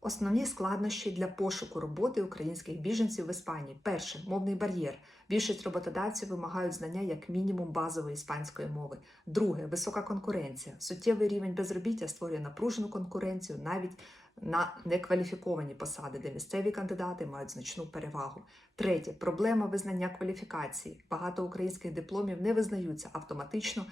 Основні складнощі для пошуку роботи українських біженців в Іспанії. Перше мовний бар'єр. Більшість роботодавців вимагають знання як мінімум базової іспанської мови. Друге висока конкуренція. Суттєвий рівень безробіття створює напружену конкуренцію навіть на некваліфіковані посади, де місцеві кандидати мають значну перевагу. Третє проблема визнання кваліфікації. Багато українських дипломів не визнаються автоматично,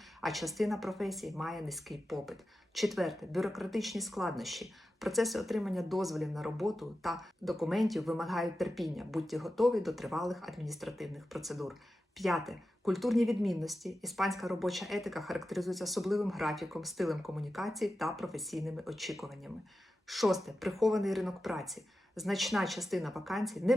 а частина професій має низький попит. Четверте бюрократичні складнощі. Процеси отримання дозволів на роботу та документів вимагають терпіння. Будьте готові до тривалих адміністративних процедур. П'яте культурні відмінності. Іспанська робоча етика характеризується особливим графіком, стилем комунікації та професійними очікуваннями. Шосте прихований ринок праці. Значна частина вакансій не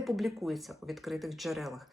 публікується у відкритих джерелах.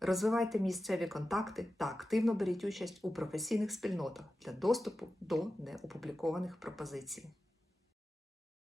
Розвивайте місцеві контакти та активно беріть участь у професійних спільнотах для доступу до неопублікованих пропозицій.